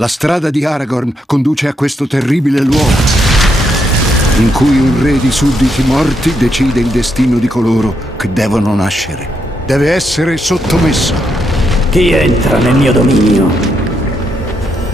La strada di Aragorn conduce a questo terribile luogo, in cui un re di sudditi morti decide il destino di coloro che devono nascere. Deve essere sottomesso. Chi entra nel mio dominio?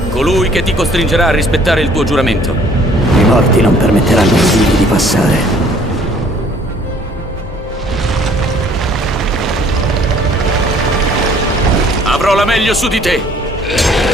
Colui che ti costringerà a rispettare il tuo giuramento. I morti non permetteranno ai vivi di passare. Avrò la meglio su di te.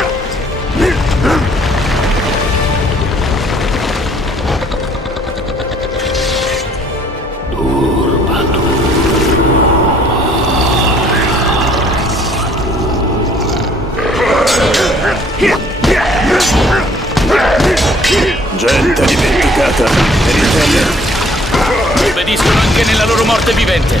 Obbediscono anche nella loro morte vivente.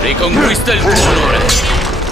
Riconquista il tuo onore.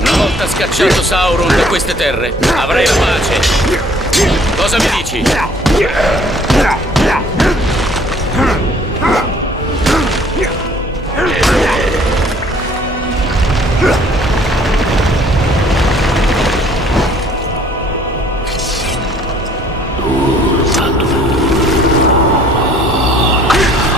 Una volta scacciato Sauron da queste terre, avrai la pace. Cosa mi dici? A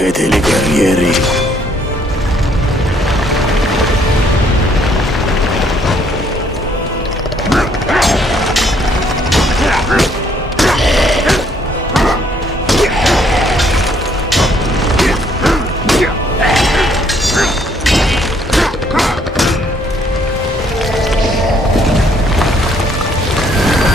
mahvedelim.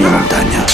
mi montaña.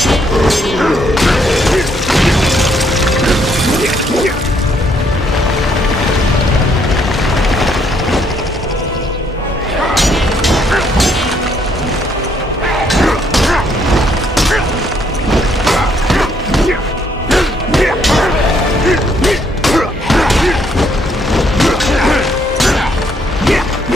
Yeah.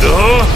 Ardo?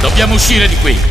Dobbiamo uscire di qui.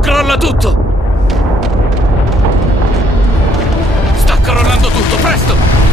Crolla tutto! Sta crollando tutto, presto!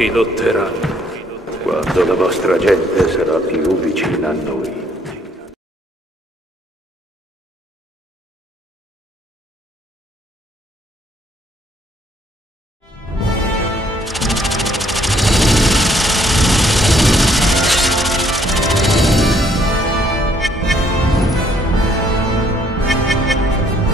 Morti lotteranno quando la vostra gente sarà più vicina a noi.